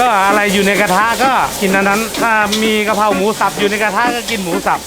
ก็อะไรอยู่ในกระทะก็กินอันนั้น ถ้ามีกะเพราหมูสับอยู่ในกระทะก็กินหมูสับ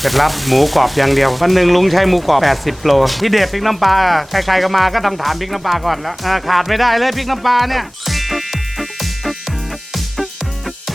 เคล็ดลับหมูกรอบอย่างเดียววันหนึ่งลุงใช้หมูกรอบ 80โลที่เด็ดพริกน้ำปลาใครๆก็มาก็ต้องถามพริกน้ำปลาก่อนแล้วขาดไม่ได้เลยพริกน้ำปลาเนี่ย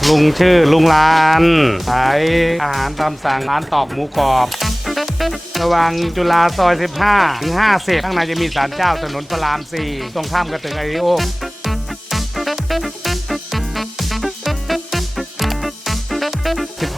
ลุงชื่อลุงลานขายอาหารตามสั่งร้านตอกหมูกรอบ ระว่างจุฬาซอย 15 ถึง 50 ข้างในจะมีศาลเจ้าถนนพระราม 4 ตรงข้ามกับตึกไอริโอ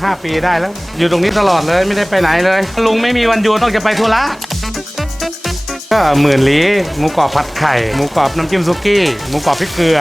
15ปีได้แล้ว อยู่ตรงนี้ตลอดเลยไม่ได้ไปไหนเลย ลุงไม่มีวันหยุดต้องจะไปธุระก็หมื่นลี้หมูกรอบผัดไข่ หมูกรอบน้ำจิ้มซุกี้หมูกรอบพริกเกลือ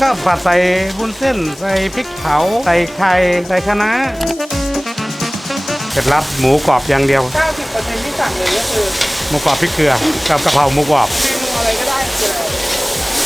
ก็ผัดใส่บุญเส้น ใส่พริกเผาใส่ไข่ใส่คะน้าเคล็ดลับหมูกรอบอย่างเดียว 90%ที่สั่งเลยก็คือหมูกรอบพริกเกลือ กับกะเพราหมูกรอบ เมนูอะไรก็ได้คืออะไร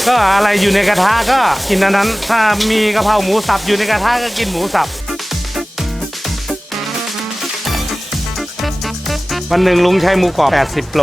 ก็อะไรอยู่ในกระทะก็กินอันนั้น ถ้ามีกะเพราหมูสับอยู่ในกระทะก็กินหมูสับ วันหนึ่งลุงใช้หมูกรอบ 80โล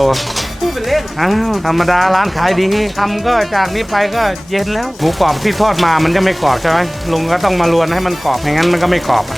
พูดเป็นเล่นอ้าวธรรมดาร้านขายดีทำก็จากนี้ไปก็เย็นแล้ว หมูกรอบที่ทอดมามันจะไม่กรอบใช่ไหมลุงก็ต้องมาลวนให้มันกรอบไม่งั้นมันก็ไม่กรอบอะ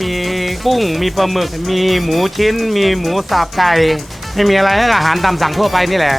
มีกุ้งมีปลาหมึก มีหมูชิ้น มีหมูสับไก่ ไม่มีอะไรให้อาหารตามสั่งทั่วไปนี่แหละ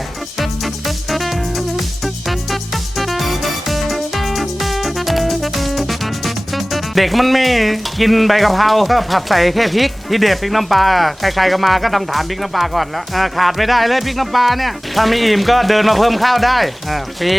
เด็กมันไม่กินใบกะเพราก็ผัดใส่แค่พริก ที่เด็ดพริกน้ำปลาใครๆก็มาก็ต้องถามพริกน้ำปลาก่อนแล้วอ่าขาดไม่ได้เลยพริกน้ำปลาเนี่ยถ้าไม่อิ่มก็เดินมาเพิ่มข้าวได้อ่าฟรี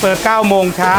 เปิด 9 โมงเช้า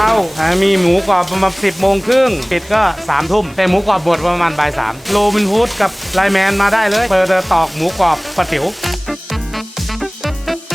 มีหมูกรอบประมาณ 10 โมงครึ่ง ปิดก็ 3 ทุ่ม แต่หมูกรอบหมดประมาณบ่ายสามโรบินฮูดกับไลแมนมาได้เลย เปิดตอกหมูกรอบปลาติ๋ว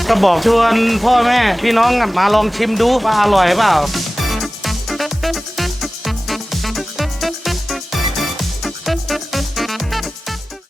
ก็บอกชวนพ่อแม่ พี่น้องมาลองชิมดูว่าอร่อยเปล่า